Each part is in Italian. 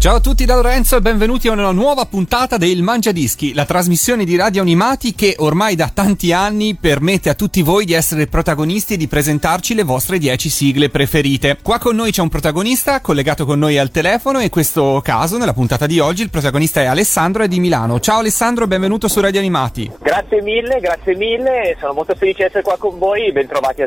Ciao a tutti da Lorenzo e benvenuti a una nuova puntata del Mangia Dischi, la trasmissione di radio animati che ormai da tanti anni permette a tutti voi di essere protagonisti e di presentarci le vostre 10 sigle preferite. Qua con noi c'è un protagonista collegato con noi al telefono e in questo caso, nella puntata di oggi, il protagonista è Alessandro e di Milano. Ciao Alessandro, benvenuto su Radio Animati. Grazie mille, grazie mille, sono molto felice di essere qua con voi e bentrovati a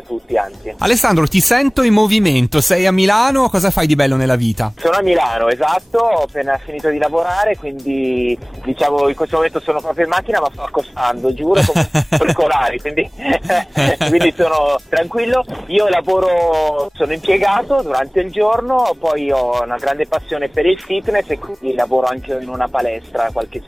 tutti anzi. Alessandro, ti sento in movimento, sei a Milano, cosa fai di bello nella vita? Sono a Milano, esatto ho appena finito di lavorare, quindi diciamo in questo momento sono proprio in macchina ma sto accostando, giuro, con folcolari, quindi, quindi sono tranquillo. Io lavoro, sono impiegato durante il giorno, poi ho una grande passione per il fitness e quindi lavoro anche in una palestra qualche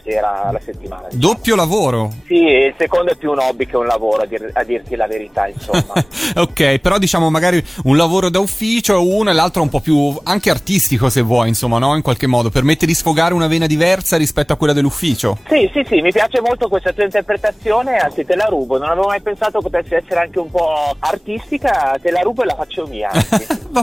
sera alla settimana. Diciamo. Doppio lavoro? Sì, il secondo è più un hobby che un lavoro, a, dir, a dirti la verità, insomma. ok, però diciamo magari un lavoro da ufficio, uno e l'altro un po' più anche artistico se vuoi, insomma, no? In qualche modo, permette di sfogare una vena diversa rispetto a quella dell'ufficio. Sì, sì, sì, mi piace molto questa tua interpretazione, anzi te la rubo, non avevo mai pensato potesse essere anche un po' artistica, te la rubo e la faccio mia. Va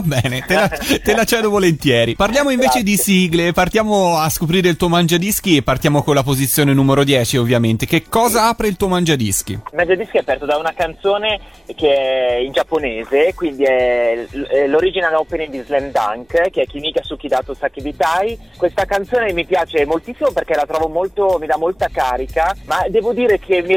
bene, te la, te la cedo volentieri. Parliamo invece Grazie. di sigle, partiamo a scoprire il tuo mangiadischi e partiamo con la posizione numero 10 ovviamente. Che cosa apre il tuo mangiadischi? Mangiadischi è aperto da una canzone che è in giapponese, quindi è l'original opening di Slam Dunk, che è Kimika Sukidato Sakibitai. Questa canzone mi piace moltissimo perché la trovo molto, mi dà molta carica, ma devo dire che mi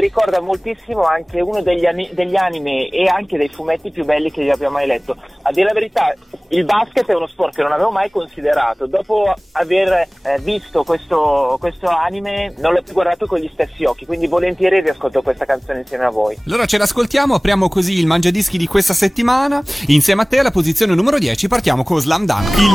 ricorda moltissimo anche uno degli, ani- degli anime e anche dei fumetti più belli che io abbia mai letto. A dire la verità, il basket è uno sport che non avevo mai considerato. Dopo aver eh, visto questo, questo anime, non l'ho più guardato con gli stessi occhi, quindi volentieri riascolto questa canzone insieme a voi. Allora ce l'ascoltiamo, apriamo così il mangiadischi di questa settimana. Insieme a te alla posizione numero 10 partiamo con Slam Dunk. Il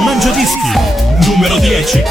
Mangiadischi. Numero 10. foguete.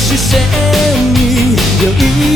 視線に酔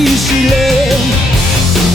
いしれ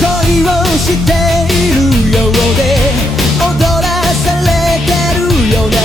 恋をしているようで踊らされてるような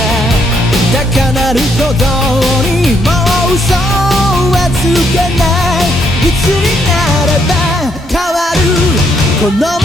高鳴る鼓動このもどか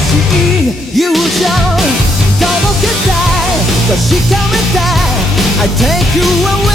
しい友情届けたい確かめたい。I take you away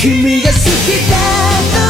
君が好きだと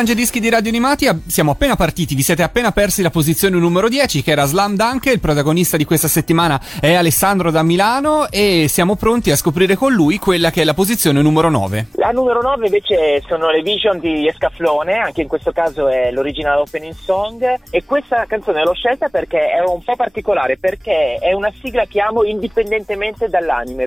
Mangiadischi di Radio Animati, siamo appena partiti, vi siete appena persi la posizione numero 10 che era Slam Dunk, il protagonista di questa settimana è Alessandro da Milano e siamo pronti a scoprire con lui quella che è la posizione numero 9. La numero 9 invece sono le Vision di Escaflone, anche in questo caso è l'original opening song e questa canzone l'ho scelta perché è un po' particolare, perché è una sigla che amo indipendentemente dall'anime,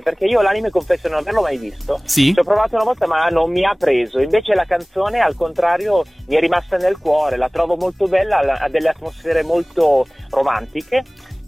perché io l'anime confesso non averlo mai visto. Sì? Ci ho provato una volta ma non mi ha preso, invece la canzone al contrario mi è rimasta nel cuore, la trovo molto bella, ha delle atmosfere molto romantiche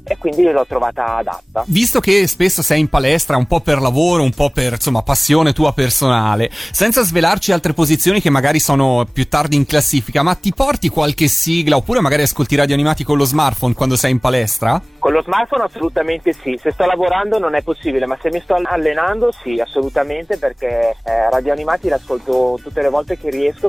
e quindi l'ho trovata adatta. Visto che spesso sei in palestra un po' per lavoro, un po' per insomma passione tua personale, senza svelarci altre posizioni che magari sono più tardi in classifica, ma ti porti qualche sigla oppure magari ascolti radio animati con lo smartphone quando sei in palestra? Con lo smartphone assolutamente sì, se sto lavorando non è possibile, ma se mi sto allenando sì, assolutamente perché eh, radio animati l'ascolto tutte le volte che riesco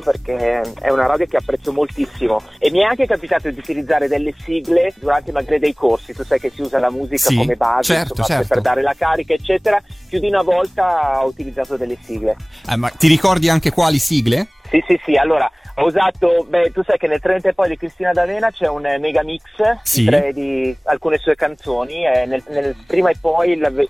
perché è una radio che apprezzo moltissimo e mi è anche capitato di utilizzare delle sigle durante magari dei corsi, tu sai che si usa la musica Sì, come base certo, insomma, certo. per dare la carica eccetera, più di una volta ho utilizzato delle sigle. Eh, ma ti ricordi anche quali sigle? Sì, sì, sì, allora ho usato, beh, tu sai che nel 30 e poi di Cristina D'Avena c'è un eh, mega mix Sì. di, di alcune sue canzoni, eh, nel, nel prima e poi il,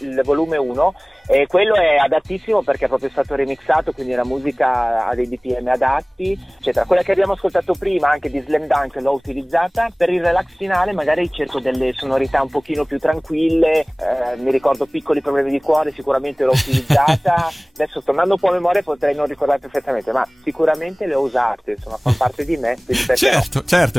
il volume 1, e quello è adattissimo perché è proprio stato remixato, quindi la musica ha dei BPM adatti, eccetera. Quella che abbiamo ascoltato prima, anche di Slam Dunk, l'ho utilizzata, per il relax finale magari cerco delle sonorità un pochino più tranquille, eh, mi ricordo piccoli problemi di cuore, sicuramente l'ho utilizzata, adesso tornando un po' a memoria potrei non ricordare perfettamente, ma sicuramente le ho usate, insomma, fanno parte di me? Certo, certo,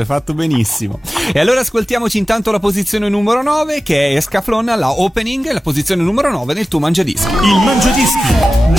hai fatto benissimo. E allora ascoltiamoci intanto la posizione numero 9 che è Escaflon, la opening, la posizione numero 9 nel tuo mangiadischi. Il Mangiadischi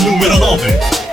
numero 9.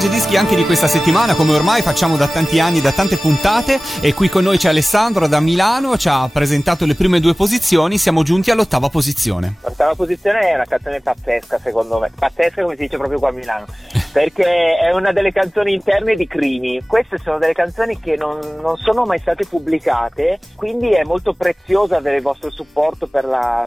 Mangiadischi anche di questa settimana, come ormai facciamo da tanti anni, da tante puntate. E qui con noi c'è Alessandro da Milano, ci ha presentato le prime due posizioni, siamo giunti all'ottava posizione. L'ottava posizione è una canzone pazzesca secondo me, pazzesca come si dice proprio qua a Milano, perché è una delle canzoni interne di Crimi. Queste sono delle canzoni che non, non sono mai state pubblicate, quindi è molto prezioso avere il vostro supporto per la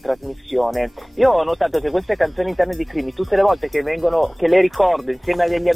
trasmissione. Io ho notato che queste canzoni interne di Crimi, tutte le volte che vengono, che le ricordo insieme a degli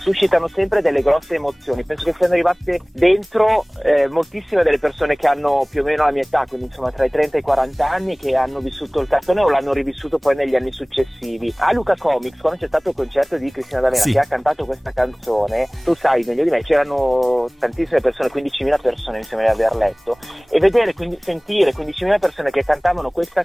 suscitano sempre delle grosse emozioni. Penso che siano rimaste dentro eh, moltissime delle persone che hanno più o meno la mia età, quindi insomma tra i 30 e i 40 anni, che hanno vissuto il cartone o l'hanno rivissuto poi negli anni successivi. A Luca Comics, quando c'è stato il concerto di Cristina D'Avena Sì. che ha cantato questa canzone, tu sai meglio di me, c'erano tantissime persone, 15.000 persone mi sembra di aver letto, e vedere, quindi sentire 15.000 persone che cantavano questa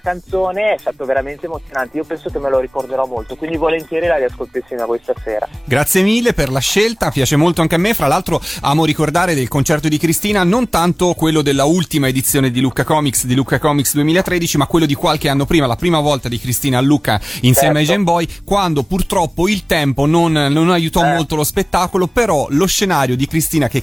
canzone è stato veramente emozionante. Io penso che me lo ricorderò molto, quindi volentieri la riascolto insieme a voi stasera. Grazie mille per la scelta, piace molto anche a me. Fra l'altro, amo ricordare del concerto di Cristina non tanto quello della ultima edizione di Lucca Comics, di Lucca Comics 2013, ma quello di qualche anno prima, la prima volta di Cristina a Lucca insieme ai Certo. Gen Boy, quando purtroppo il tempo non, non aiutò Eh. molto lo spettacolo, però lo scenario di Cristina che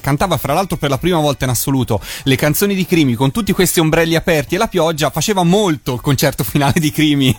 cantava fra l'altro per la prima volta in assoluto le canzoni di Crimi con tutti questi ombrelli aperti e la pioggia faceva molto il concerto finale di Crimi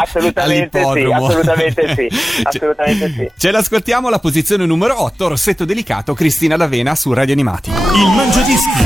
Assolutamente sì, assolutamente sì, assolutamente sì. Ce l'ascoltiamo alla posizione numero 8, Rossetto Delicato, Cristina D'Avena su Radio Animati. Il Mangiadischi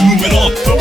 numero 8.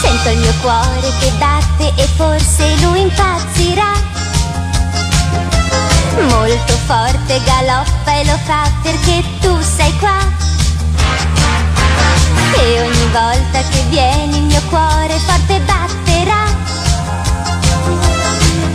Sento il mio cuore che batte e forse lui impazzirà. Molto forte galoppa e lo fa perché tu sei qua. E ogni volta che vieni il mio cuore forte batterà.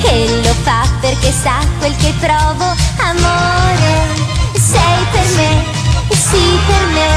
E lo fa perché sa quel che provo, amore. Sei per me, sì per me.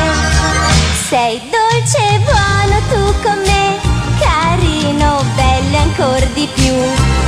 Sei dolce e buono tu con me, carino, bello ancora di più.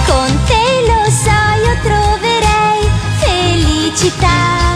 Con te lo so, io troverei felicità.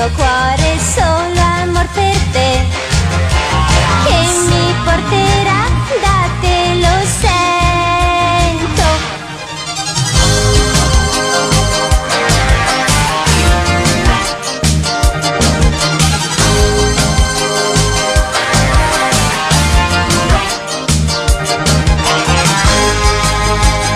Mio cuore solo amor per te Che mi porterà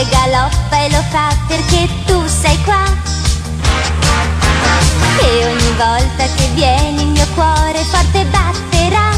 forte galoppa e lo fa perché tu sei qua. E ogni volta che vieni il mio cuore forte batterà.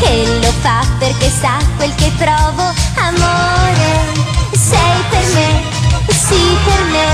E lo fa perché sa quel che provo, amore. Sei per me, sì per me.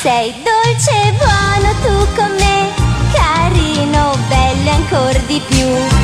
Sei dolce e buono tu con me, carino, bello ancora di più.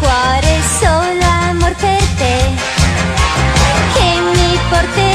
Cuore solo amor per te, che mi porterà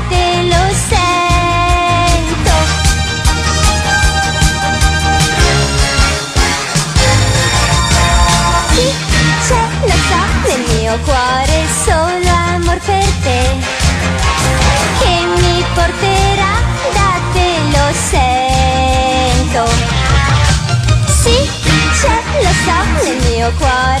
nel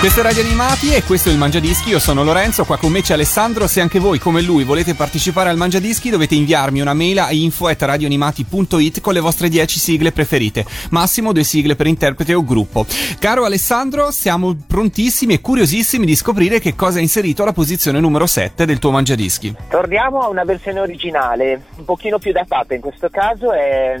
Questo è Radio Animati e questo è il Mangiadischi. Io sono Lorenzo, qua con me c'è Alessandro. Se anche voi, come lui, volete partecipare al Mangiadischi, dovete inviarmi una mail a info.radioanimati.it con le vostre 10 sigle preferite. Massimo due sigle per interprete o gruppo. Caro Alessandro, siamo prontissimi e curiosissimi di scoprire che cosa ha inserito alla posizione numero 7 del tuo Mangiadischi. Torniamo a una versione originale, un pochino più datata in questo caso, è,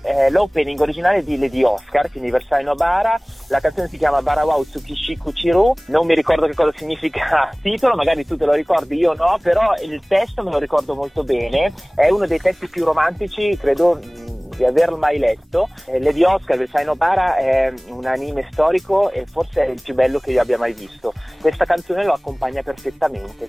è l'opening originale di Lady Oscar, quindi Versailles Nobara. La canzone si chiama Barawau Tsukishiku Chiru, non mi ricordo che cosa significa titolo, magari tu te lo ricordi, io no, però il testo me lo ricordo molto bene, è uno dei testi più romantici, credo mh, di averlo mai letto. Eh, Lady Oscar, Versailles Nobara è un anime storico e forse è il più bello che io abbia mai visto. Questa canzone lo accompagna perfettamente,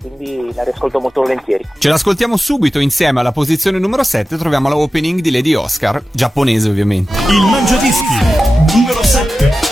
quindi la riascolto molto volentieri. Ce l'ascoltiamo subito insieme alla posizione numero 7, troviamo la opening di Lady Oscar, giapponese ovviamente. Il Mangiadischi numero 7.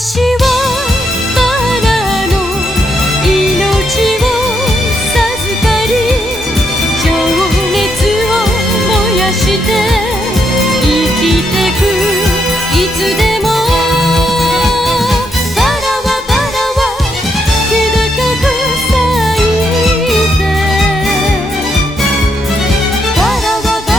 she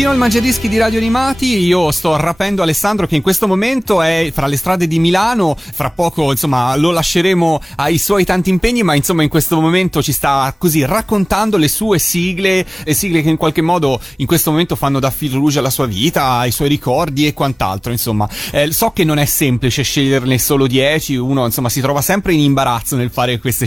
Continua il Mangiadischi di Radio Animati, io sto rapendo Alessandro che in questo momento è fra le strade di Milano, fra poco insomma lo lasceremo ai suoi tanti impegni, ma insomma in questo momento ci sta così raccontando le sue sigle, le sigle che in qualche modo in questo momento fanno da fil rouge alla sua vita, ai suoi ricordi e quant'altro, insomma. Eh, so che non è semplice sceglierne solo 10, uno insomma si trova sempre in imbarazzo nel fare queste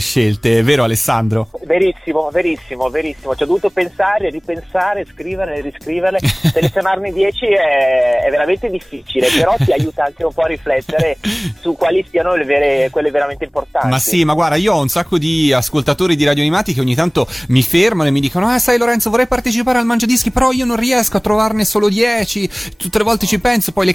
scelte, vero Alessandro? Verissimo, verissimo, verissimo. Ci ho dovuto pensare, ripensare, scrivere, riscrivere selezionarne 10 è, è veramente difficile, però ti aiuta anche un po' a riflettere su quali siano vere, quelle veramente importanti. Ma sì, ma guarda, io ho un sacco di ascoltatori di radio animati che ogni tanto mi fermano e mi dicono: Ah, sai, Lorenzo, vorrei partecipare al Mangiadischi, però io non riesco a trovarne solo 10. Tutte le volte ci penso, poi le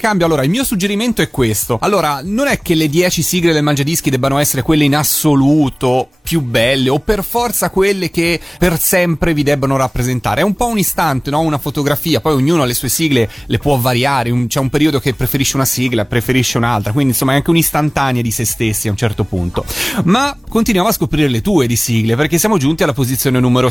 cambio. Allora, il mio suggerimento è questo. Allora, non è che le 10 sigle del Mangiadischi debbano essere quelle in assoluto più belle o per forza quelle che per sempre vi debbano rappresentare. È un po' un istante, no? Una fotografia, poi ognuno ha le sue sigle, le può variare. Un- c'è un periodo che preferisce una sigla, preferisce un'altra, quindi insomma è anche un'istantanea di se stessi a un certo punto. Ma continuiamo a scoprire le tue di sigle perché siamo giunti alla posizione numero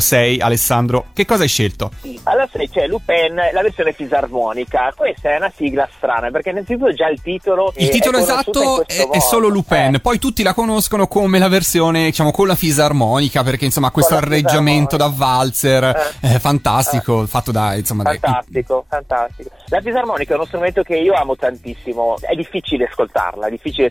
6. Alessandro, che cosa hai scelto? Alla 6 c'è Lupin, la versione fisarmonica. Questa è una sigla strana perché innanzitutto già il titolo Il è- titolo è esatto è, è solo. Lupin, Eh, poi tutti la conoscono come la versione, diciamo, con la fisarmonica, perché insomma questo arreggiamento da valzer, Eh. eh, fantastico, fatto da, insomma, dai, Fantastico, fantastico. La fisarmonica è uno strumento che io amo tantissimo. È difficile ascoltarla, è difficile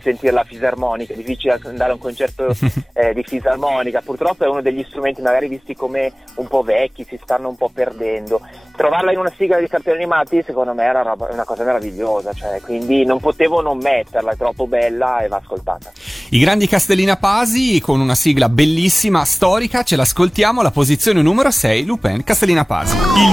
sentire la fisarmonica, è difficile andare a un concerto eh, di fisarmonica. Purtroppo è uno degli strumenti magari visti come un po' vecchi, si stanno un po' perdendo. Trovarla in una sigla di cartoni animati secondo me era una, cosa meravigliosa, cioè, quindi non potevo non metterla, è troppo bella e va ascoltata. I grandi Castellina Pasi con una sigla bellissima, storica, ce l'ascoltiamo, la posizione numero 6, Lupin, Castellina Pasi. Il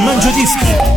Mangiadischi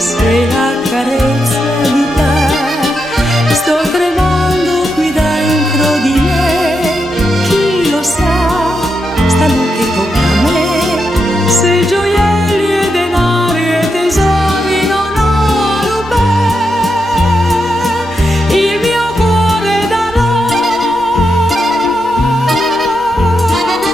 se la carezza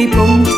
i ponti,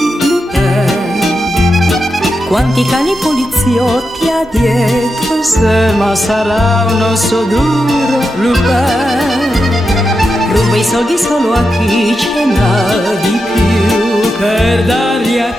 Quanti cani poliziotti ha dietro se Ma sarà un osso duro, Lupin. Ruba i soldi solo a chi ce n'ha di più Per darli a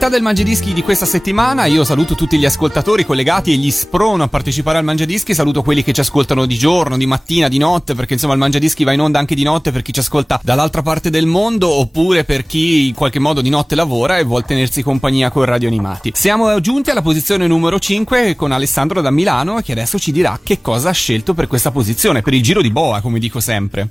metà del Mangiadischi di questa settimana. Io saluto tutti gli ascoltatori collegati e gli sprono a partecipare al Mangiadischi. Saluto quelli che ci ascoltano di giorno, di mattina, di notte, perché insomma il Mangiadischi va in onda anche di notte per chi ci ascolta dall'altra parte del mondo, oppure per chi in qualche modo di notte lavora e vuol tenersi compagnia con Radio Animati. Siamo giunti alla posizione numero 5 con Alessandro da Milano, che adesso ci dirà che cosa ha scelto per questa posizione, per il giro di boa, come dico sempre.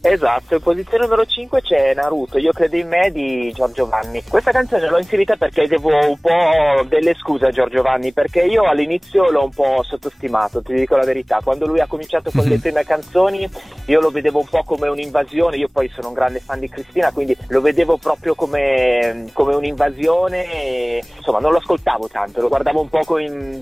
Esatto, in posizione numero 5 c'è Naruto, Io credo in me di Giorgio Vanni. Questa canzone l'ho inserita perché un po' delle scuse a Giorgio Vanni perché io all'inizio l'ho un po' sottostimato, ti dico la verità. Quando lui ha cominciato con le prime canzoni io lo vedevo un po' come un'invasione, io poi sono un grande fan di Cristina, quindi lo vedevo proprio come, come un'invasione, e, insomma non lo ascoltavo tanto, lo guardavo un po' in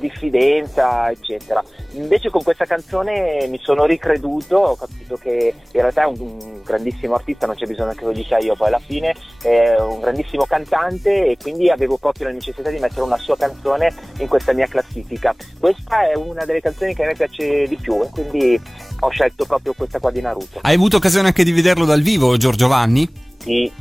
diffidenza, eccetera. Invece con questa canzone mi sono ricreduto, ho capito che in realtà è un, un grandissimo artista, non c'è bisogno che lo dica io poi alla fine, è un grandissimo cantante e quindi avevo proprio la necessità di mettere una sua canzone in questa mia classifica. Questa è una delle canzoni che a me piace di più e quindi ho scelto proprio questa qua di Naruto. Hai avuto occasione anche di vederlo dal vivo, Giorgio Vanni? Sì,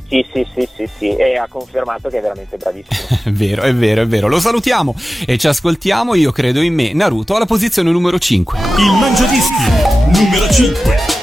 sì, sì, sì, sì, sì, e ha confermato che è veramente bravissimo. È vero, è vero, è vero. Lo salutiamo e ci ascoltiamo. Io credo in me, Naruto, alla posizione numero 5. Il Mangiadischi numero 5.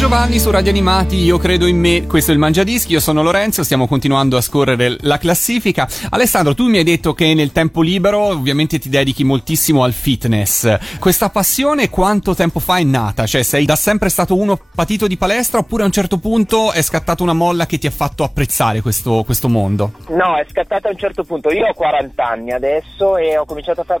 Me Giorgio Vanni su Radio Animati, io credo in me, questo è il Mangiadischi, io sono Lorenzo, stiamo continuando a scorrere la classifica. Alessandro, tu mi hai detto che nel tempo libero ovviamente ti dedichi moltissimo al fitness. Questa passione quanto tempo fa è nata? Cioè sei da sempre stato uno patito di palestra oppure a un certo punto è scattata una molla che ti ha fatto apprezzare questo, questo mondo? No, è scattata a un certo punto. Io ho 40 anni adesso e ho cominciato a fare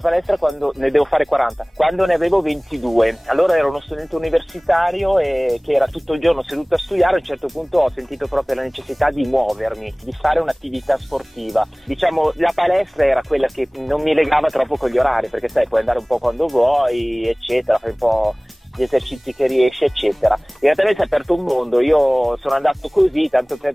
palestra quando ne devo fare 40, quando ne avevo 22. Allora ero uno studente universitario e che era tutto il giorno seduto a studiare. A un certo punto ho sentito proprio la necessità di muovermi, di fare un'attività sportiva. Diciamo, la palestra era quella che non mi legava troppo con gli orari, perché sai, puoi andare un po' quando vuoi, eccetera, fai un po' gli esercizi che riesce, eccetera. In realtà mi si è aperto un mondo, io sono andato così tanto per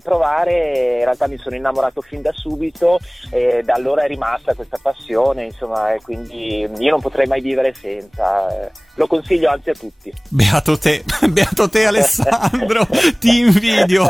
provare, in realtà mi sono innamorato fin da subito e da allora è rimasta questa passione, insomma, e quindi io non potrei mai vivere senza. eh, Lo consiglio anzi a tutti. Beato te, beato te Alessandro, ti invidio,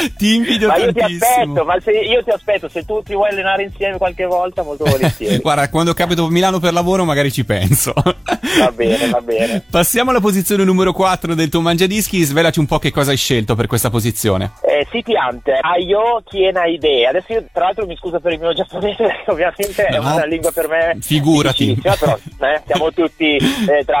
ti invidio ma io ti tantissimo. aspetto, ma se io ti aspetto, se tu ti vuoi allenare insieme qualche volta, molto volentieri. Guarda, quando capito Milano per lavoro magari ci penso. va bene, va bene. Passiamo alla posizione numero 4 del tuo mangiadischi, svelaci un po' che cosa hai scelto per questa posizione. Eh, City Hunter, Ayo Kiena Idea. Adesso io tra l'altro mi scuso per il mio giapponese, perché ovviamente è No, una lingua per me figurati. però eh, siamo tutti eh, tra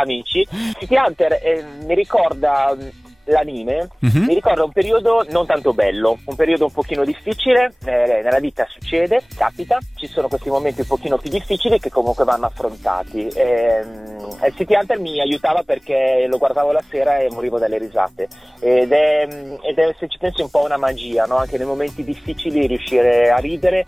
amici. City Hunter eh, mi ricorda mh, l'anime, Mhm. mi ricorda un periodo non tanto bello, un periodo un pochino difficile, eh, nella vita succede, capita, ci sono questi momenti un pochino più difficili che comunque vanno affrontati. Ehm, e City Hunter mi aiutava perché lo guardavo la sera e morivo dalle risate ed è, ed è, se ci pensi un po' una magia, no? anche nei momenti difficili riuscire a ridere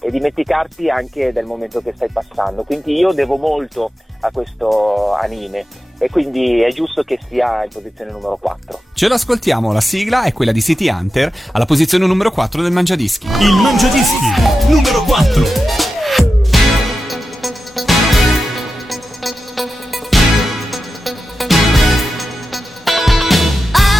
e dimenticarti anche del momento che stai passando. Quindi io devo molto a questo anime e quindi è giusto che sia in posizione numero 4. Ce l'ascoltiamo, la sigla è quella di City Hunter alla posizione numero 4 del mangiadischi. Il Mangiadischi numero 4.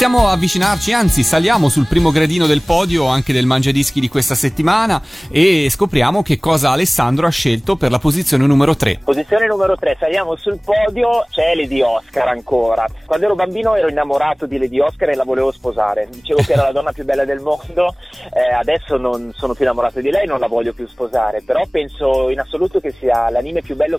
Iniziamo a avvicinarci, anzi saliamo sul primo gradino del podio anche del Mangiadischi di questa settimana e scopriamo che cosa Alessandro ha scelto per la posizione numero 3. Posizione numero 3, saliamo sul podio, c'è Lady Oscar ancora. Quando ero bambino ero innamorato di Lady Oscar e la volevo sposare. Dicevo che era la donna più bella del mondo, eh, adesso non sono più innamorato di lei, non la voglio più sposare, però penso in assoluto che sia l'anime più bello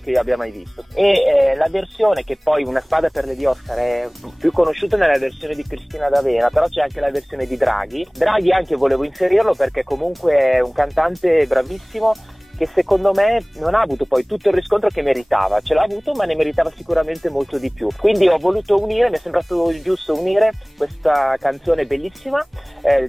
che io abbia mai visto. E eh, la versione che poi Una spada per Lady Oscar è più conosciuta nella versione di Cristina D'Avena, però c'è anche la versione di Draghi. Draghi anche volevo inserirlo perché comunque è un cantante bravissimo che secondo me non ha avuto poi tutto il riscontro che meritava, ce l'ha avuto ma ne meritava sicuramente molto di più. Quindi ho voluto unire, mi è sembrato giusto unire questa canzone bellissima eh,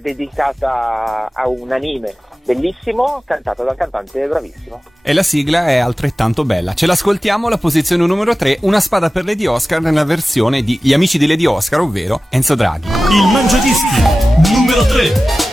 dedicata a un anime bellissimo cantato da un cantante bravissimo. E la sigla è altrettanto bella. Ce l'ascoltiamo alla posizione numero 3, Una spada per Lady Oscar nella versione di Gli amici di Lady Oscar, ovvero Enzo Draghi. Il Mangiadischi numero 3.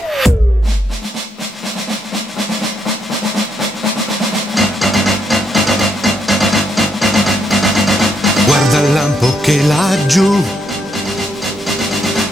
Guarda il lampo che laggiù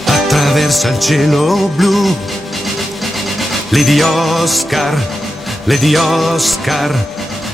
attraversa il cielo blu. Lady Oscar, Lady Oscar,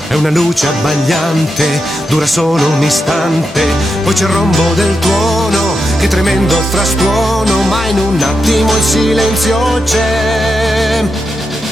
è una luce abbagliante, dura solo un istante. Poi c'è il rombo del tuono, che tremendo frastuono, ma in un attimo il silenzio c'è.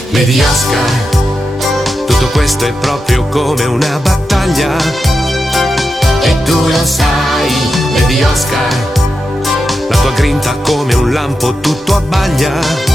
Lady Oscar, tutto questo è proprio come una battaglia. E tu lo sai, Lady Oscar La tua grinta come un lampo tutto abbaglia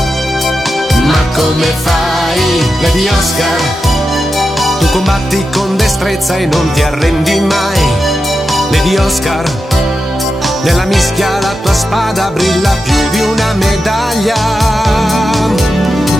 Ma come fai, Lady Oscar? Tu combatti con destrezza e non ti arrendi mai Lady Oscar Nella mischia la tua spada brilla più di una medaglia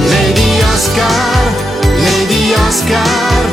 Lady Oscar, Lady Oscar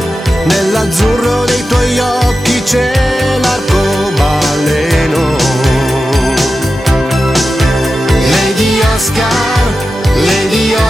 Nell'azzurro dei tuoi occhi c'è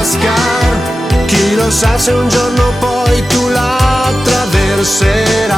Lady Oscar Chi lo sa se un giorno poi tu la attraverserai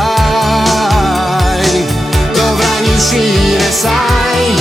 Dovrai riuscire, sai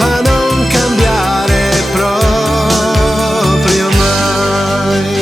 A non cambiare proprio mai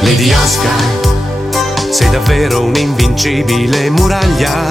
Lady Oscar, sei davvero un'invincibile muraglia.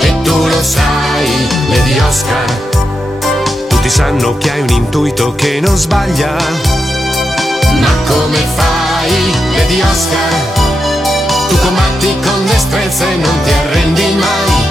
E tu lo sai, Lady Oscar. Tutti sanno che hai un intuito che non sbaglia. Ma come fai, Lady Oscar? Tu combatti con destrezza e non ti arrendi mai.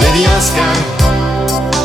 Lady Oscar,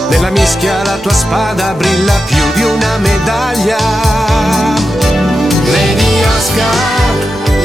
nella mischia la tua spada brilla più di una medaglia. Lady Oscar,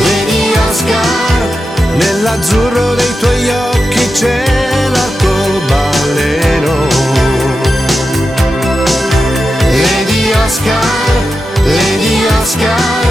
Lady Oscar, nell'azzurro dei tuoi occhi c'è l'arcobaleno. Oscar, Lady Oscar,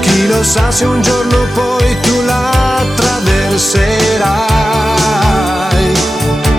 chi lo sa se un giorno poi tu la attraverserai.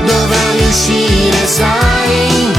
Dovrai riuscire, sai,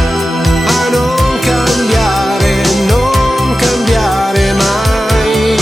a non cambiare, non cambiare mai.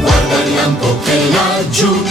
Guarda il lampo che laggiù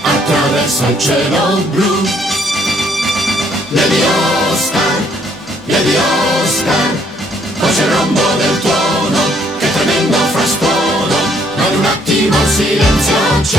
attraversa il cielo blu. Lady Oscar, Lady Oscar, il silenzio c'è.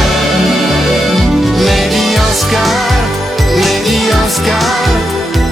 Lady Oscar, Lady Oscar,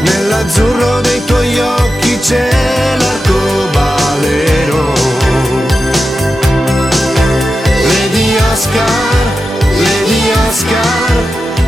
nell'azzurro dei tuoi occhi c'è l'arcobaleno. Lady Oscar, Lady Oscar,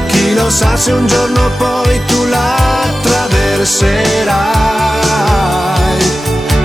chi lo sa se un giorno poi tu la attraverserai.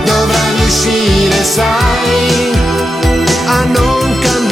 Dovrai riuscire, sai, a non cambiare,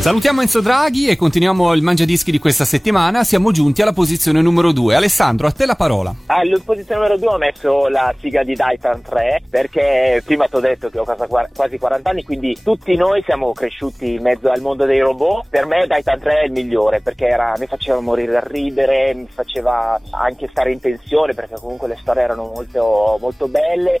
Salutiamo Enzo Draghi e continuiamo il mangiadischi di questa settimana. Siamo giunti alla posizione numero 2. Alessandro, a te la parola. Alla posizione numero 2 ho messo la sigla di Daitan 3 perché prima ti ho detto che ho quasi quasi 40 anni, quindi tutti noi siamo cresciuti in mezzo al mondo dei robot. Per me Daitan 3 è il migliore perché era, mi faceva morire da ridere, mi faceva anche stare in tensione perché comunque le storie erano molto, molto belle.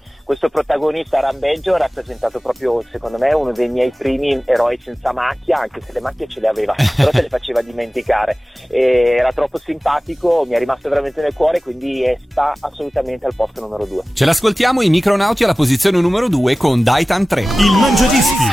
Questo protagonista Rambeggio ha rappresentato proprio, secondo me, uno dei miei primi eroi senza macchia, anche se le macchie ce le aveva, però se le faceva dimenticare. E era troppo simpatico, mi è rimasto veramente nel cuore, quindi sta assolutamente al posto numero 2. Ce l'ascoltiamo i micronauti alla posizione numero 2 con Daitan 3. Il Mangiadischi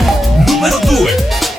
numero 2.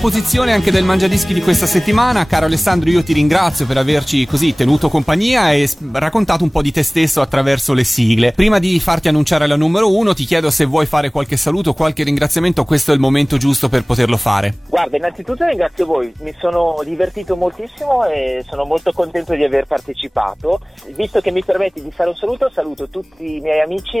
Posizione anche del Mangiadischi di questa settimana. Caro Alessandro, io ti ringrazio per averci così tenuto compagnia e raccontato un po' di te stesso attraverso le sigle. Prima di farti annunciare la numero uno, ti chiedo se vuoi fare qualche saluto, qualche ringraziamento. Questo è il momento giusto per poterlo fare. Guarda, innanzitutto ringrazio voi, mi sono divertito moltissimo e sono molto contento di aver partecipato. Visto che mi permetti di fare un saluto, saluto tutti i miei amici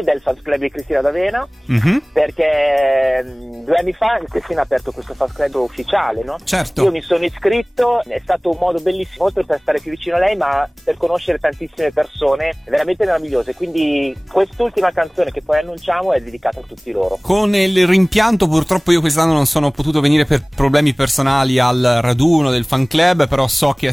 del Fans Club di Cristina D'Avena Mhm. perché mh, due anni fa Cristina ha aperto questo Fans Club ufficiale, no? Certo. Io mi sono iscritto, è stato un modo bellissimo, oltre per stare più vicino a lei, ma per conoscere tantissime persone veramente meravigliose. Quindi quest'ultima canzone che poi annunciamo è dedicata a tutti loro. Con il rimpianto, purtroppo io quest'anno non sono potuto venire per problemi personali al raduno del fan club, però so che è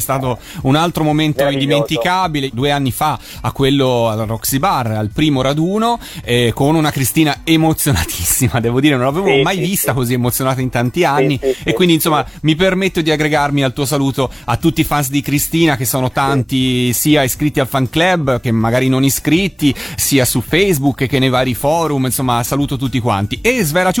stato un altro momento indimenticabile. Due anni fa a quello al Roxy Bar, al primo raduno, eh, con una Cristina emozionatissima, devo dire, non l'avevo Sì, mai sì, vista sì. così emozionata in tanti anni e quindi sì. insomma mi permetto di aggregarmi al tuo saluto a tutti i fans di Cristina che sono tanti sia iscritti al fan club che magari non iscritti, sia su Facebook che nei vari forum, insomma saluto tutti quanti. E svelaci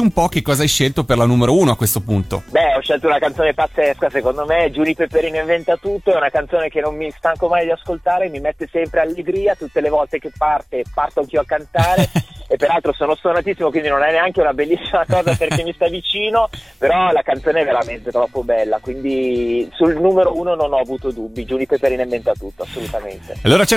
un po' che cosa hai scelto per la numero uno a questo punto. Beh, ho scelto una canzone pazzesca, secondo me, Giuni Peperino inventa tutto, è una canzone che non mi stanco mai di ascoltare, mi mette sempre allegria tutte le volte che parte, parto anch'io a cantare. E peraltro sono suonatissimo, quindi non è neanche una bellissima cosa perché mi sta vicino, però la canzone è veramente troppo bella, quindi sul numero uno non ho avuto dubbi, Giuni Peperino inventa tutto, assolutamente. Allora ce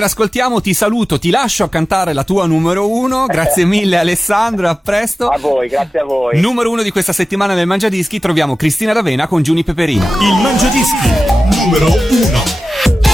l'ascoltiamo, ti saluto, ti lascio a cantare la tua numero uno, grazie mille Alessandro, a presto. A voi, grazie a voi. Numero uno di questa settimana nel Mangiadischi troviamo Cristina D'Avena con Giuni Peperina. Il Mangiadischi numero 1.